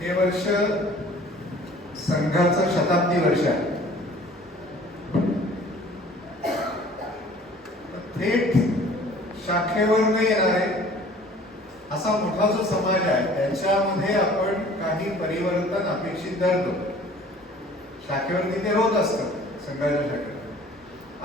हे वर्ष संघाचं शताब्दी वर्ष आहे. थेट शाखेवर न येणारे असा मोठा जो समाज आहे त्याच्यामध्ये आपण काही परिवर्तन अपेक्षित धरतो. शाखेवरती ते होत असतं संघाच्या शाखेवर.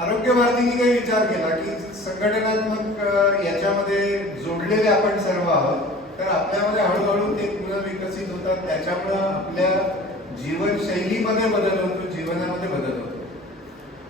आरोग्य भारतीने काही विचार केला की संघटनात्मक याच्यामध्ये जोडलेले आपण सर्व आहोत. तर आपल्यामध्ये हळूहळू ते गुण विकसित होतात. त्याच्यामुळं आपल्या जीवनशैलीमध्ये बदल होतो जीवनामध्ये बदल होतो.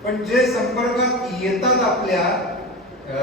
पण जे संपर्कात येतात आपल्या अ,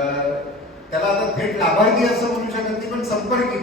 त्याला आता थेट लाभार्थी असं म्हणू शकत नाही पण संपर्की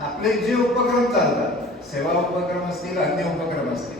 आपले जे उपक्रम चालतात सेवा उपक्रम असतील अन्य उपक्रम असतील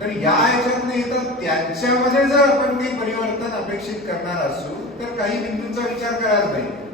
तर या याच्यातनं येतात. त्यांच्यामध्ये जर आपण काही परिवर्तन अपेक्षित करणार असू तर काही बिंदूंचा विचार करायला पाहिजे.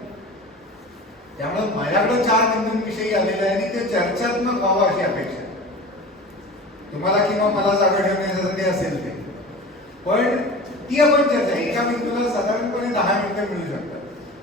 त्यामुळे माझ्याकडे चार बिंदूंविषयी आलेले आहे आणि ते चर्चात्मक व्हावं अशी अपेक्षा तुम्हाला किंवा मला जागा ठेवण्यासाठी असेल ते. पण ती आपण चर्चा एका बिंदूला साधारणपणे दहा मिनिटं मिळू शकतात.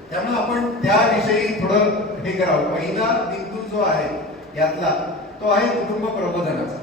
त्यामुळे आपण त्याविषयी थोडं हे करावं. पहिला बिंदू जो आहे यातला तो आहे कुटुंब प्रबोधनाचा.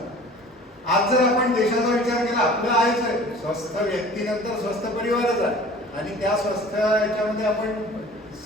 आज जर आपण देशाचा विचार केला आपलं आहेच आहे. स्वस्थ व्यक्तीनंतर स्वस्थ परिवारच आहे. आणि त्या स्वस्थ याच्यामध्ये आपण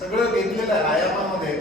सगळं घेतलेलं आहे आयामामध्ये.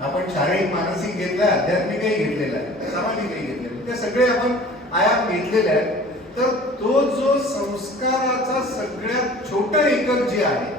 आपण शारीरिक मानसिक घेतलंय आध्यात्मिकही घेतलेलं आहे सामाजिकही घेतलेलं आहे. ते सगळे आपण आयाम घेतलेले आहेत. तर तो जो संस्काराचा सगळ्यात छोटं एकक जे आहे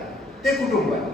ते कुटुंब आहे.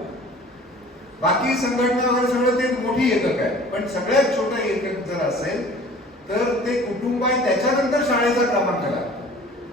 बाकी संघटना वगैरे सगळं ते मोठी एकक आहे. पण सगळ्यात छोटं एकक जर असेल तर ते कुटुंब आहे त्याच्यानंतर शाळेचा क्रमांक लागतो.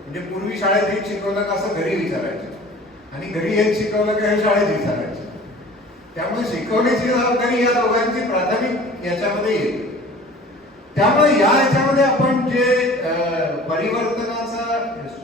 म्हणजे पूर्वी शाळेत हेच शिकवलं का असं घरी विचारायचं. आणि घरी हेच शिकवलं का हे शाळेत विचारायचं. त्यामुळे शिकवण्याची जबाबदारी या दोघांची प्राथमिक याच्यामध्ये येते त्यामुळे या याच्यामध्ये आपण जे अं, परिवर्तनाचा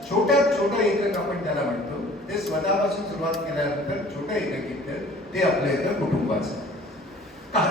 छोट्यात छोटं एकक आपण त्याला म्हणतो ते स्वतःपासून सुरुवात केल्यानंतर छोटं एकक येतं ते आपलं येतं कुटुंबाचं. का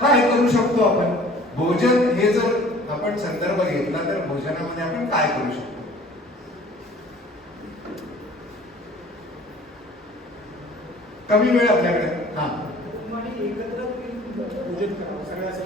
काय करू शकतो आपण? भोजन हे जर आपण संदर्भ घेतला तर भोजनामध्ये आपण काय करू शकतो? कमी वेळ आपल्याकडे. हा.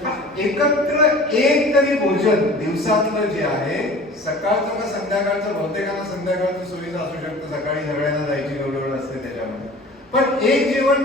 हा, एकत्र एक तरी भोजन दिवसातलं जे आहे सकाळचं का संध्याकाळचं बहुतेकांना संध्याकाळचं सोयीचं असू शकतं. सकाळी सगळ्यांना जायची गडबड असते त्याच्यामध्ये. पण एक जेवण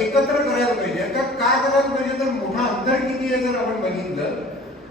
एकत्र करायला पाहिजे. का काय करायला पाहिजे? तर मोठा अंतर किती आहे जर आपण बघितलं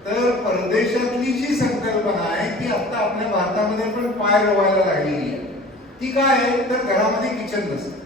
तर परदेशातली जी संकल्पना आहे ती आता आपल्या भारतामध्ये पण पाय रोवायला लागलेली आहे. ती काय आहे? तर घरामध्ये किचन नसतं.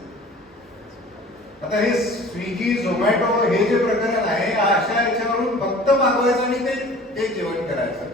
आता हे स्विगी झोमॅटो हे जे प्रकरण आहे अशा याच्यावरून फक्त मागवायचं आणि ते ते जेवण करायचं.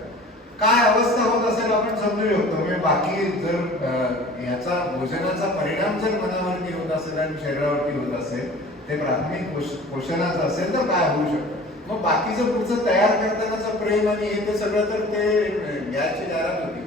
काय अवस्था होत असेल आपण समजू शकतो म्हणजे बाकी जर अं, याचा भोजनाचा परिणाम जर मनावरती होत असेल आणि शरीरावरती होत असेल ते प्राथमिक पोषणाचं असेल तर काय होऊ शकतं? मग बाकीचं पुढचं तयार करतानाचं प्रेम आणि हे ते सगळं तर ते अं, गॅसची होती.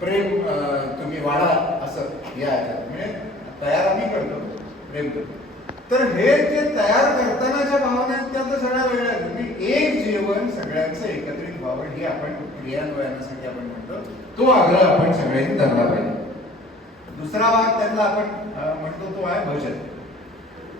प्रेम तुम्ही वाढा असं या म्हणजे तयार आम्ही करतो प्रेम करतो. तर हे जे तयार करतानाच्या भावना आहेत त्या तर सगळ्या वेगळ्या आहेत. एक जेवण सगळ्यांचं एकत्रित व्हावं हे आपण क्रियान्वयनासाठी आपण म्हणतो. तो आग्रह आपण सगळ्यांनी धरला पाहिजे. दुसरा भाग त्यातला आपण म्हणतो तो आहे भजन.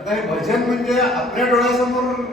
आता हे भजन म्हणजे आपल्या डोळ्यासमोर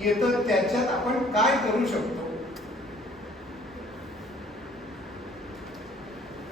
येतं त्याच्यात आपण काय करू शकतो?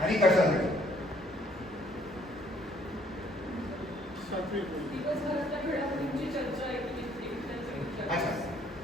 आणि कशासाठी?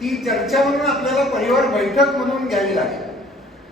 ती चर्चा म्हणून आपल्याला परिवार बैठक म्हणून घ्यावी लागेल.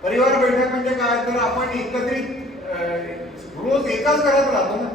परिवार बैठक म्हणजे काय? तर आपण एकत्रित रोज एकाच घरात राहतो ना.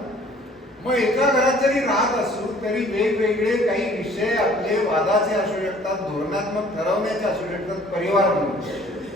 मग एका घरात जरी राहत असू तरी वेगवेगळे काही विषय आपले वादाचे असू शकतात धोरणात्मक ठरवण्याचे असू शकतात परिवार म्हणून.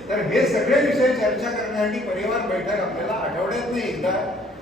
तर हे सगळे विषय चर्चा करण्यासाठी परिवार बैठक आपल्याला आठवड्यात एकदा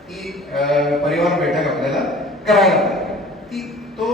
ती परिवार बैठक आपल्याला करायला लागते. ती तो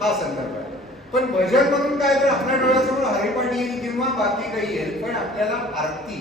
हा संदर्भ आहे. पण भजन म्हणून काय तर आपल्या डोळ्यासमोर हरिपाठ येईल किंवा बाकी काही येईल पण आपल्याला आरती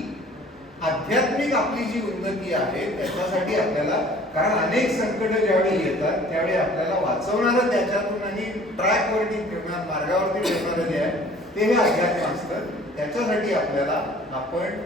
आध्यात्मिक आपली जी उन्नती आहे त्याच्यासाठी आपल्याला कारण अनेक संकट ज्यावेळी येतात त्यावेळी आपल्याला वाचवणारं त्याच्यातून आणि ट्रॅकवरती ठेवणार मार्गावरती ठेवणारं जे आहे ते हे अध्यात्म असतं. त्याच्यासाठी आपल्याला आपण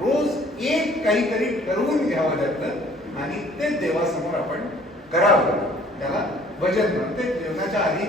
रोज एक काहीतरी ठरवून घ्यावं त्यातलं आणि ते देवासमोर आपण करावं त्याला भजन म्हणून ते जेवणाच्या आधी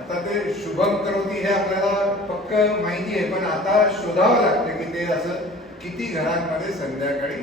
आता ते शुभम करोती हे आपल्याला पक्क माहिती आहे पण आता शोधावं लागतं की ते असं किती घरांमध्ये संध्याकाळी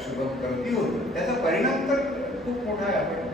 शुभम करोती होतं. त्याचा परिणाम तर खूप मोठा आहे आपण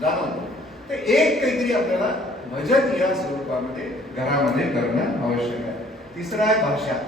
जाणवतो. तर एक काहीतरी आपल्याला भजन या स्वरूपामध्ये घरामध्ये करणं आवश्यक आहे. तिसरा आहे भाषा.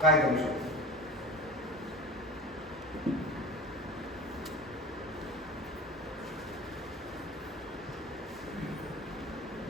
काय करू शकतो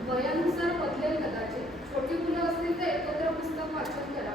वयानुसार बदलेल कदाचित छोटी मुलं असतील तर एकत्र पुस्तक वाचन करा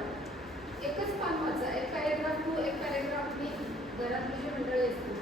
एकच पान वाचा एक पॅरेग्राफ टू एक पॅरेग्राफ मी घरातली जी मंडळी असतील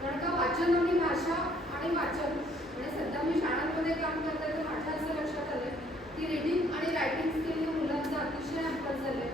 कारण का वाचन आणि भाषा आणि वाचन म्हणजे सध्या मी शाळांमध्ये काम करते तर माझ्या असं लक्षात आलंय की रिडिंग आणि रायटिंग स्किल हे मुलांचं अतिशय हॅम्पर झालंय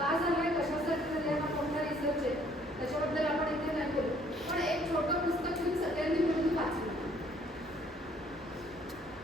का झालंय कशासाठी झालंय हा कोणता रिसर्च आहे त्याच्याबद्दल आपण इथे नाही बोलू पण एक छोटं पुस्तक घेऊन सगळ्यांनी मिळून वाचलं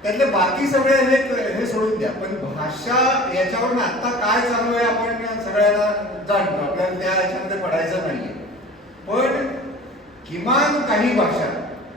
त्यातले बाकी सगळे हे हे सोडून द्या. पण भाषा याच्यावर आता काय चालू आहे आपण सगळ्यांना जाणतो. आपल्याला त्या याच्यामध्ये पडायचं नाहीये. पण किमान काही भाषा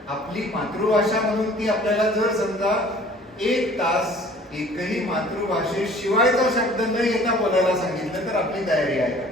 आपली मातृभाषा म्हणून ती आपल्याला जर समजा एक तास एकही मातृभाषेशिवायचा शब्द न येता बोलायला सांगितलं तर आपली तयारी आहे.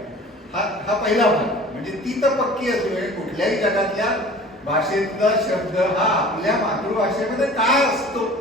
हा हा पहिला भाग. म्हणजे ती तर पक्की असू म्हणजे कुठल्याही जगातल्या भाषेतला शब्द हा आपल्या मातृभाषेमध्ये काय असतो?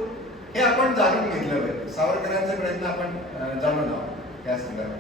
हे आपण जाणून घेतलं पाहिजे. सावरकरांचा प्रयत्न आपण जाणून आहोत या संदर्भात.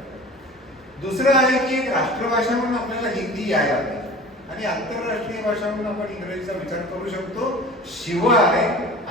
दुसरं आहे की एक राष्ट्रभाषा म्हणून आपल्याला हिंदी यायला पाहिजे आणि आंतरराष्ट्रीय भाषा म्हणून आपण इंग्रजीचा विचार करू शकतो. शिवाय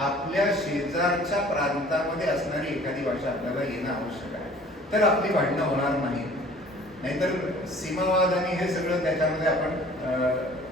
आपल्या शेजारच्या प्रांतामध्ये असणारी एखादी भाषा आपल्याला येणं आवश्यक आहे. तर आपली भांडणं होणार नाही. नाहीतर सीमावाद आणि हे सगळं त्याच्यामध्ये आपण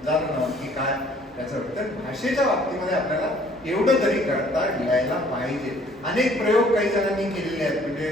जाणून आहोत की काय त्याचं. तर भाषेच्या बाबतीमध्ये आपल्याला एवढं तरी करता यायला पाहिजे. अनेक प्रयोग काही जणांनी केलेले आहेत. म्हणजे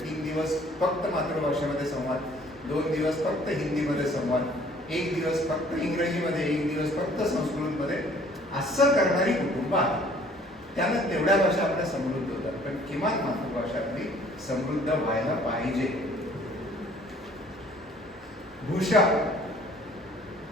तीन दिवस फक्त मातृभाषेमध्ये संवाद दोन दिवस फक्त हिंदीमध्ये संवाद एक दिवस फक्त इंग्रजीमध्ये एक दिवस फक्त संस्कृतमध्ये असं करणारी कुटुंब आहेत. त्यानं तेवढ्या भाषा आपल्या समृद्ध होतात. पण किमान मातृभाषा आपली समृद्ध व्हायला पाहिजे. भूषा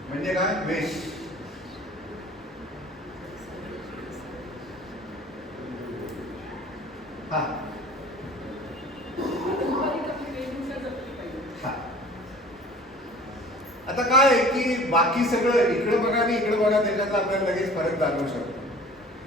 म्हणजे काय? वेश. हा. हा. आता काय आहे की बाकी सगळं इकडं बघा आणि इकडं बघा त्याच्यात आपल्याला लगेच फरक जाणवू शकतो.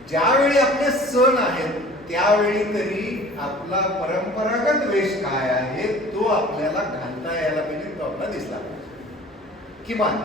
ज्यावेळी आपले सण आहेत त्यावेळी तरी आपला परंपरागत वेश काय आहे तो आपल्याला घालता यायला पाहिजे तो आपला दिसला पाहिजे. किमान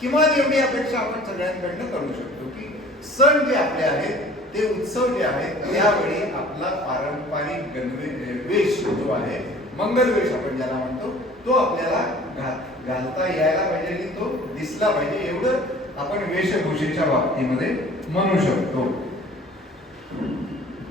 किमान एवढी अपेक्षा आपण सगळ्यांकडनं करू शकतो की सण जे आपले आहेत ते उत्सव जे आहेत त्यावेळी आपला पारंपरिक गणवे वेश जो आहे मंगलवेश आपण ज्याला म्हणतो तो आपल्याला घाल घालता यायला पाहिजे आणि तो दिसला पाहिजे. एवढं आपण वेशभूषेच्या बाबतीमध्ये म्हणू शकतो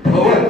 भवन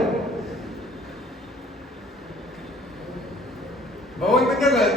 भवन म्हणजे घर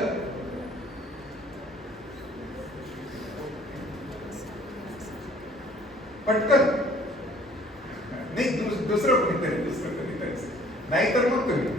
पटकन नाही दुस- दुसरं कोणीतरी दुसरं कोणीतरी नाही तर मग तुम्ही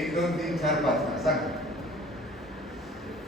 एक दोन तीन चार पाच हा, सांग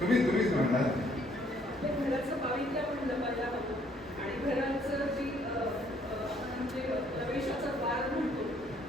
तुम्ही तुम्हीच म्हणणार आपल्या घराचं पावित्र्य आपण जपायला हवं आणि घराचं जी अ, अ, आपण म्हणजे प्रवेशाचं द्वार म्हणतो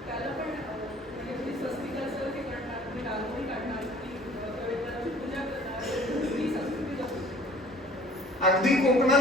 त्याला पण अ, म्हणजे तुम्ही स्वस्तिकाचं हे करणार तुम्ही रांगोळी काढणार तुम्ही अ, पवित्राची पूजा करणार ही संस्कृती जपू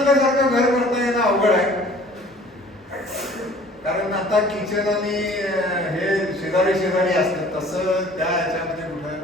अगदी घर करता येणं अवघड आहे. कारण आता किचन आणि हे शेजारी शेजारी असतं तसं त्या ह्याच्यामध्ये कुठं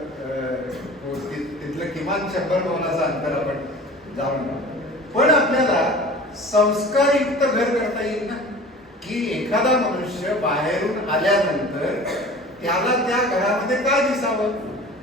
हो, तिथलं किमान शंभर पावलाचं अंतर आपण जाऊन पण आपल्याला संस्कारयुक्त घर करता येईल ना? की एखादा मनुष्य बाहेरून आल्यानंतर त्याला त्या घरामध्ये काय दिसावं?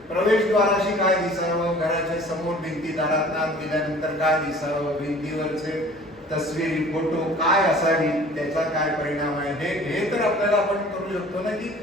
प्रवेशद्वाराशी काय दिसावं? घराच्या समोर भिंती दारात आत गेल्यानंतर काय दिसावं? भिंतीवरचे तस्वीरी फोटो काय असावी? त्याचा काय परिणाम आहे? हे हे तर आपल्याला आपण करू शकतो ना की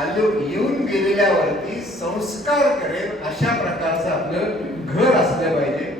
आलो येऊन गेलेल्यावरती संस्कार करेल अशा प्रकारचं आपलं घर असलं पाहिजे.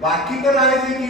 बाकी तर आहे की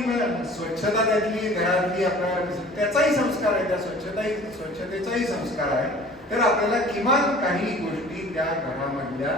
स्वच्छता त्यातली घरातली आपल्या त्याचाही संस्कार आहे त्या स्वच्छता स्वच्छतेचाही संस्कार आहे. तर आपल्याला किमान काही गोष्टी त्या घरामधल्या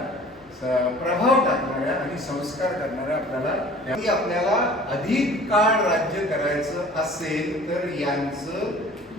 प्रभाव टाकणाऱ्या आणि संस्कार करणाऱ्या आपल्याला आपल्याला अधिक काळ राज्य करायचं असेल तर यांचं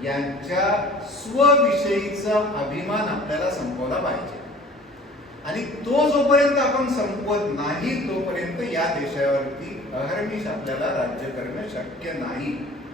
यांच्या स्वविषयीचा अभिमान आपल्याला संपवला पाहिजे. आणि तो जोपर्यंत आपण संपवत नाही तोपर्यंत या देशावरती अहर्निश आपल्याला राज्य करणं शक्य नाही.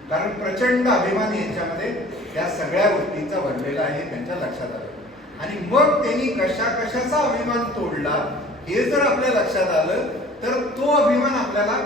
कारण प्रचंड अभिमान यांच्यामध्ये त्या सगळ्या गोष्टींचा भरलेला आहे त्यांच्या लक्षात आलं. आणि मग त्यांनी कशा कशाचा अभिमान तोडला हे जर आपल्या लक्षात आलं तर तो अभिमान आपल्याला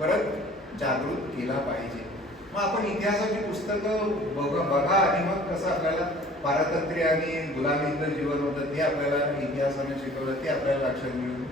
परत जागृत केला पाहिजे. मग आपण इतिहासाची पुस्तकं बघ बघा आणि मग कसं आपल्याला पारतंत्र्य आणि गुलामीचं जीवन होतं ते आपल्याला इतिहासाने शिकवलं ते आपल्याला लक्षात मिळू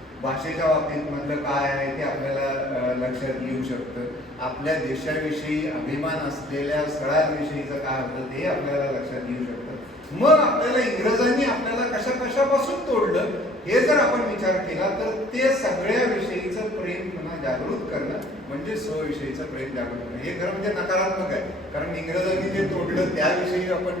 भाषेच्या बाबतीत मधलं काय आहे ते आपल्याला लक्षात येऊ शकतं. आपल्या देशाविषयी अभिमान असलेल्या स्थळांविषयीचं काय होतं ते आपल्याला लक्षात येऊ शकतं. मग आपल्याला इंग्रजांनी आपल्याला कशा कशापासून तोडलं हे जर आपण विचार केला तर ते सगळ्याविषयीचं प्रेम पुन्हा जागृत करणं म्हणजे स्वविषयीचं प्रेम जागृत करणं. हे खरं म्हणजे नकारात्मक आहे. कारण इंग्रजांनी जे तोडलं त्याविषयी आपण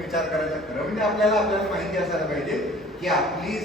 विचार करायचा. खरं म्हणजे आपल्याला आपल्याला माहिती असायला पाहिजे की आपली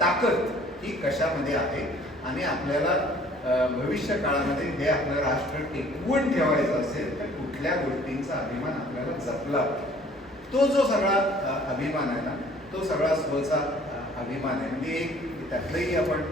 ताकद ही कशामध्ये आहे आणि आपल्याला भविष्य काळामध्ये हे आपलं राष्ट्र टिकवून ठेवायचं असेल तर कुठल्या गोष्टींचा अभिमान आपल्याला जपला. पाहिजे. तो जो सगळा अभिमान आहे ना तो सगळा स्वचा अभिमान आहे. म्हणजे एक त्यातलंही आपण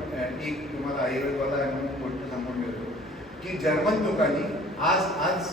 एक तुम्हाला आयुर्वेदवाला म्हणून गोष्ट सांगून मिळतो की जर्मन लोकांनी आज आज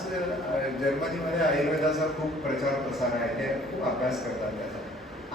जर्मनीमध्ये आयुर्वेदाचा खूप प्रचार प्रसार आहे ते खूप अभ्यास करतात त्याचा.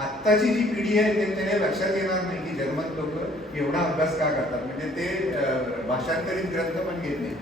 आत्ताची जी पिढी आहे ते त्यांनी लक्षात येणार नाही की जर्मन लोक एवढा अभ्यास का करतात. म्हणजे ते भाषांतरित ग्रंथ पण घेत नाही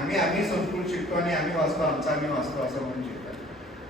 आम्ही आम्ही संस्कृत शिकतो आणि आम्ही वाचतो आमचा आम्ही वाचतो असं म्हणजे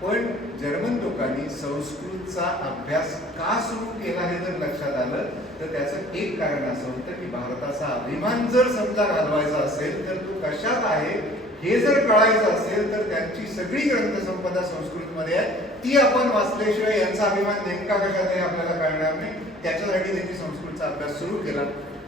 पण जर्मन लोकांनी संस्कृतचा अभ्यास का सुरू केला हे जर लक्षात आलं तर त्याचं एक कारण असं होतं की भारताचा अभिमान जर समजा घालवायचा असेल तर तो कशात आहे हे जर कळायचं असेल तर त्यांची सगळी ग्रंथसंपदा संस्कृतमध्ये आहे. ती आपण वाचल्याशिवाय यांचा अभिमान नेमका कशात आहे आपल्याला कळणार नाही. त्याच्यासाठी त्यांनी संस्कृतचा अभ्यास सुरू केला.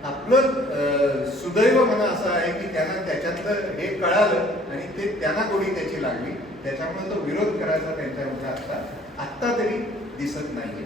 आपलं सुदैव म्हणा असं आहे की त्यांना त्याच्यातलं हे कळालं आणि ते त्यांना गोडी त्याची लागली. त्याच्यामुळे तो विरोध करायचा त्यांच्यामध्ये आता. आत्ता तरी दिसत नाहीये.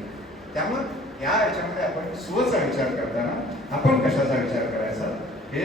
त्यामुळे या याच्यामध्ये आपण स्वचा विचार करताना आपण कशाचा विचार करायचा हे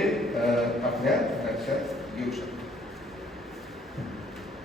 आपल्या लक्षात येऊ शकतो.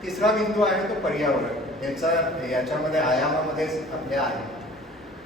तिसरा बिंदू आहे तो पर्यावरण. याचा याच्यामध्ये आयामामध्येच आपल्या आहे.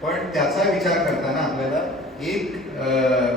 पण त्याचा विचार करताना आपल्याला एक अं,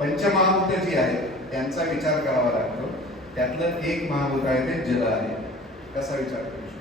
पंचमहाभूत जी आहेत त्यांचा विचार करावा लागतो. त्यातलं एक महाभूत आहे ते जल आहे. याचा विचार करू शकतो?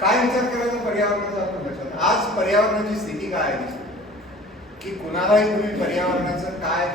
काय विचार करायचा पर्यावरणाचा आपण लक्षात आज पर्यावरणाची स्थिती काय आहे? दिसते की कुणालाही तुम्ही पर्यावरणाचं काय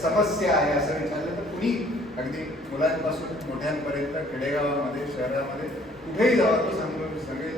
समस्या आहे असं विचारलं तर कुणी? अगदी मुलांपासून मोठ्यांपर्यंत खेडेगावामध्ये शहरामध्ये कुठेही जावा तो सांगून सगळे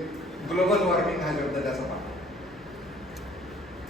ग्लोबल वॉर्मिंग हा शब्द त्याचा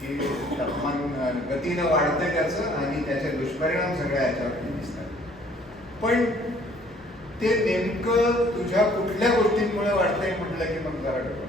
की तापमान गतीनं वाढतं त्याचं आणि त्याचे दुष्परिणाम सगळ्या याच्यावरती दिसतात. पण ते नेमकं तुझ्या कुठल्या गोष्टींमुळे वाढतंय म्हटलं की मग जरा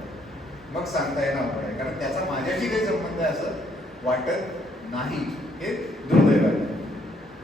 मग सांगता येणार अवघड आहे कारण त्याचा माझ्याशी काही संबंध आहे असं वाटत नाही. हे दुर्दैवाने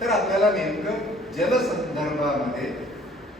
तर आपल्याला नेमकं जलसंदर्भामध्ये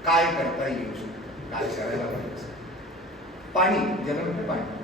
काय करता येऊ शकतं? काय करायला पाहिजे? पाणी जल म्हणजे पाणी.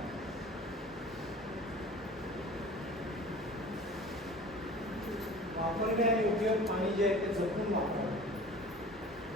वापरण्यायोग्य पाणी जे आहे ते जपून वापरा.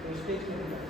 वेस्टेज करू नका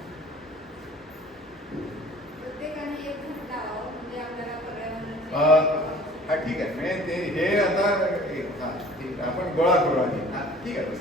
प्रत्येकाने एक झाड लावावं म्हणजे आपल्याला पर्यावरणाचे अं, हा ठीक आहे. म्हणजे ते हे आता हे, ठीक आहे. आपण गोळा करू आधी. हा ठीक आहे. बस.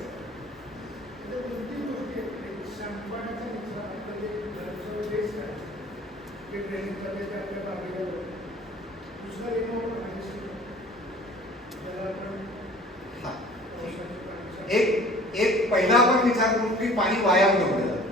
की पाणी वाया कुठे? जातं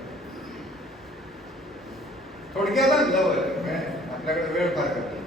थोडक्यात आणलं आपल्याकडे वेळ फार कमी.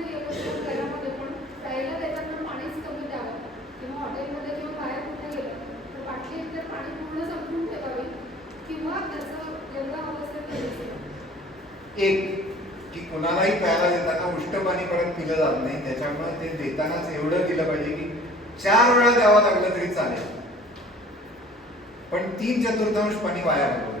तीन चतुर्थांश पाणी वाया घालवले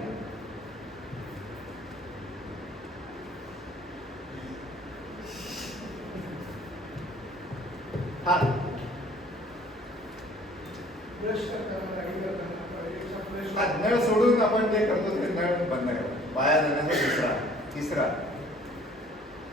नळ सोडून आपण ते करतो ते नळ बंद वाया जाण्याचा दुसरा तिसरा.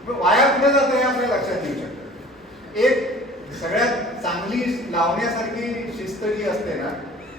वाया कुठे जातं हे आपल्या लक्षात येऊ शकतं. एक सगळ्यात चांगली लावण्यासारखी शिस्त जी असते ना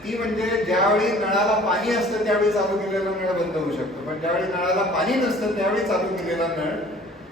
ती म्हणजे ज्यावेळी नळाला पाणी असतं त्यावेळी चालू केलेला नळ बंद होऊ शकतो. पण ज्यावेळी नळाला पाणी नसतं त्यावेळी चालू केलेला नळ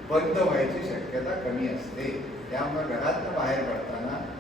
बंद व्हायची शक्यता कमी असते. त्यामुळे घरातनं बाहेर पडताना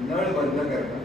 नळ बंद करणं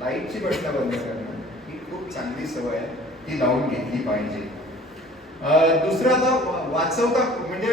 लाईटची बटणं बंद करणं ही खूप चांगली सवय आहे. ती लावून घेतली पाहिजे. दुसरा दुसरं आता वा- वाचवता म्हणजे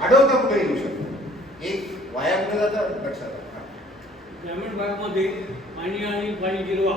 अडवता कुठे येऊ शकतो? एक वाया कुठे जातं? लक्षात ग्रामीण भागामध्ये पाणी आणि पाणी गिरवा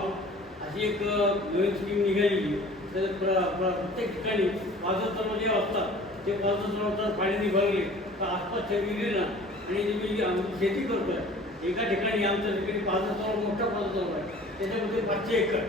अशी एक नवीन स्कीम निघालेली. तर प्र प्रत्येक ठिकाणी पाझर जे असतात ते पाझर तलाव पाणी निभागले तर आसपासच्या विहिरीला आणि जे मी आम्ही शेती करतोय एका ठिकाणी आमच्या ठिकाणी पाच तलाव मोठा पाझर तलाव आहे त्याच्यामध्ये पाचशे एकर.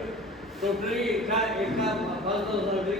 टोटली एका एका पाझर तलावामध्ये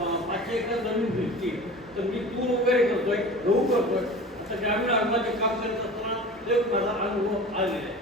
पाचशे एकर जमीन भेटते. तर मी तूर वगैरे करतोय गहू करतोय. आता ग्रामीण भागामध्ये काम करत असताना एक माझा अनुभव आलेला आहे.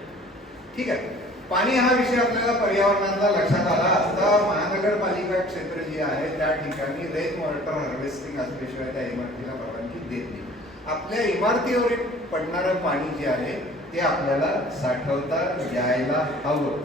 ठीक आहे. पाणी हा विषय आपल्याला पर्यावरणाचा लक्षात आला आता महानगरपालिका क्षेत्र जे आहे त्या ठिकाणी रेन वॉटर हार्वेस्टिंग असल्याशिवाय त्या इमारतीला परवानगी देत नाही. आपल्या इमारतीवर पडणारं पाणी जे आहे ते आपल्याला साठवता यायला हवं.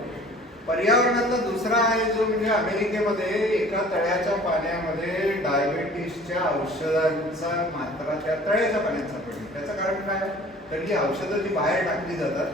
पर्यावरणाचा दुसरा आहे जो म्हणजे अमेरिकेमध्ये एका तळ्याच्या पाण्यामध्ये डायबेटीसच्या औषधांचा मात्रा त्या तळ्याच्या पाण्यात सापडली. त्याचं कारण काय? तर ही औषधं जी बाहेर टाकली जातात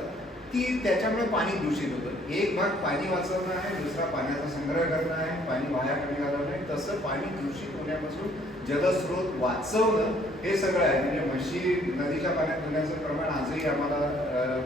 ती त्याच्यामुळे पाणी दूषित होतं. एक भाग पाणी वाचवणं आहे दुसरा पाण्याचा संग्रह करणं आहे पाणी वाया कमी घालवणं आहे. तसं पाणी दूषित होण्यापासून जलस्रोत वाचवणं हे सगळं आहे. म्हणजे म्हशी नदीच्या पाण्यात धुण्याचं प्रमाण आजही आम्हाला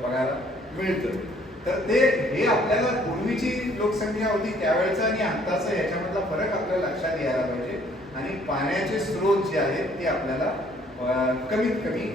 बघायला मिळतं. तर ते हे आपल्याला पूर्वीची लोकसंख्या होती त्यावेळेचं आणि आत्ताचं याच्यामधला फरक आपल्याला लक्षात यायला पाहिजे. आणि पाण्याचे स्रोत जे आहेत ते आपल्याला कमीत कमी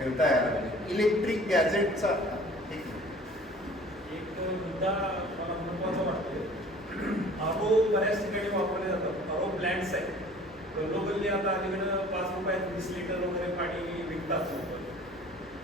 ठेवता यायला पाहिजे. इलेक्ट्रिक गॅजेटचा मुद्दा मला महत्त्वाचा वाटतो आरो बऱ्याच ठिकाणी वापरले जातात. आरो प्लॅन्ट्स आहेत. गल्लोगल्ली आता अलीकडं पाच रुपयात वीस लिटर वगैरे पाणी विकतात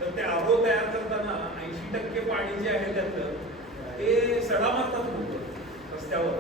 तर ते आरो तयार करताना ऐंशी टक्के पाणी जे आहे त्यातलं ते सडा मारतात लोक रस्त्यावर.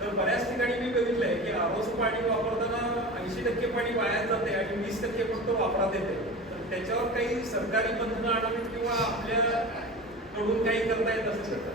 तर बऱ्याच ठिकाणी मी बघितलं आहे की आरोचं पाणी वापरताना ऐंशी टक्के पाणी वाया जाते आणि वीस टक्के फक्त वापरात येते तर त्याच्यावर काही सरकारी बंधनं आणावीत किंवा आपल्या कडून काही करता येत असेल का?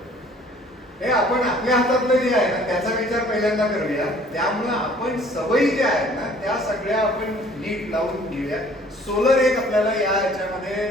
हे आपण आपल्या हातातलं जे आहे ना त्याचा विचार पहिल्यांदा करूया. त्यामुळं आपण सवयी ज्या आहेत ना त्या सगळ्या आपण नीट लावून घेऊया. सोलर एक आपल्याला या याच्यामध्ये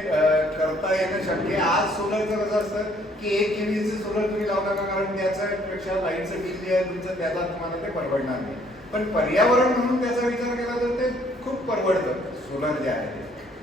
करता येणं शक्य आज सोलरचं कसं असतं की एक केवीचं सोलर तुम्ही लावू नका कारण त्याच्यापेक्षा लाईटचं बिल जे आहे तुमचं त्याला तुम्हाला ते परवडणार नाही. पण पर्यावरण म्हणून त्याचा विचार केला तर ते खूप परवडतं सोलर जे आहे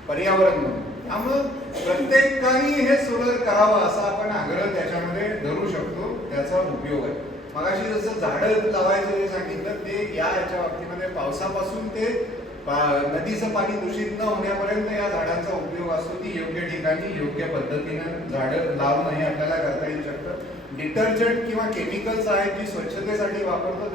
पर्यावरण म्हणून. त्यामुळं प्रत्येकाने हे सोलर करावं असा आपण आग्रह त्याच्यामध्ये धरू शकतो. त्याचा उपयोग आहे. मगाशी जसं झाडं लावायचं जे सांगितलं ते या याच्या बाबतीमध्ये पावसापासून ते पा- नदीचं पाणी दूषित न होण्यापर्यंत या झाडांचा उपयोग असतो. ती योग्य ठिकाणी योग्य पद्धतीनं झाडं लावणं हे आपल्याला करता येऊ शकतं. डिटर्जंट किंवा केमिकल्स आहेत जी स्वच्छतेसाठी वापरतो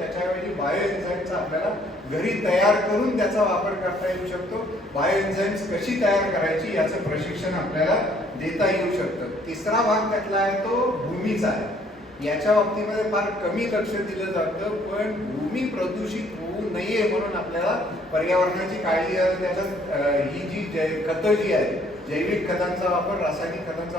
त्याच्याऐवजी बायो एन्झाईमचा आपल्याला घरी तयार करून त्याचा वापर करता येऊ शकतो. बायो एन्झाईम्स कशी तयार करायची याचं प्रशिक्षण आपल्याला देता येऊ शकतं. तिसरा भाग त्यातला आहे तो भूमीचा आहे. याच्या बाबतीमध्ये फार कमी लक्ष दिलं जातं पण भूमी प्रदूषित होऊ नये म्हणून आपल्याला पर्यावरणाची काळजी त्याच्यात ही जी जै खतं जी आहेत जैविक खतांचा वापर रासायनिक खतांचा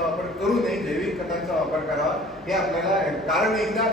वापर करू नये जैविक खतांचा वापर करावा हे आपल्याला कारण एकदा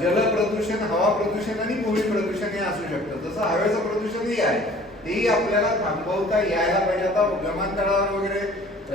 जल प्रदूषण हवा प्रदूषण आणि भूमी प्रदूषण हे असू शकतं. जसं हवेचं प्रदूषणही आहे तेही आपल्याला थांबवता यायला पाहिजे. आता विमानतळावर वगैरे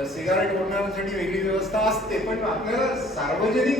सिगारेट ओढण्यासाठी वेगळी व्यवस्था असते पण आपल्याला सार्वजनिक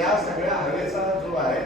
या सगळ्या हवेचा जो आहे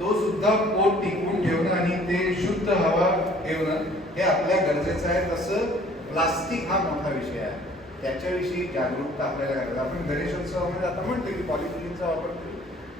तो सुद्धा पोट टिकवून ठेवणं आणि ते शुद्ध हवा ठेवणं हे आपल्या गरजेचं आहे. तसं प्लास्टिक हा मोठा विषय आहे. त्याच्याविषयी जागरूकता आपल्याला करायला आपण गणेशोत्सवामध्ये आता म्हणतो की पॉलिथिनचा वापर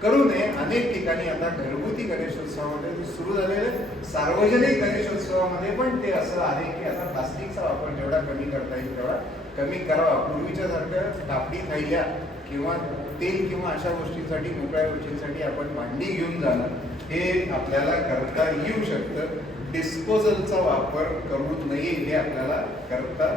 करू नये. अनेक ठिकाणी आता घरगुती गणेशोत्सवामध्ये सुरू झालेले सार्वजनिक गणेशोत्सवामध्ये पण ते असं आहे की आता प्लास्टिकचा वापर जेवढा कमी करता येईल तेवढा कमी करावा. पूर्वीच्या सारखं कापडी खायल्या किंवा तेल किंवा अशा गोष्टींसाठी मोकळ्या गोष्टींसाठी आपण भांडी घेऊन जाणं हे आपल्याला करता येऊ शकतं. डिस्पोजलचा वापर करू नये हे आपल्याला करता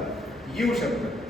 येऊ शकतं.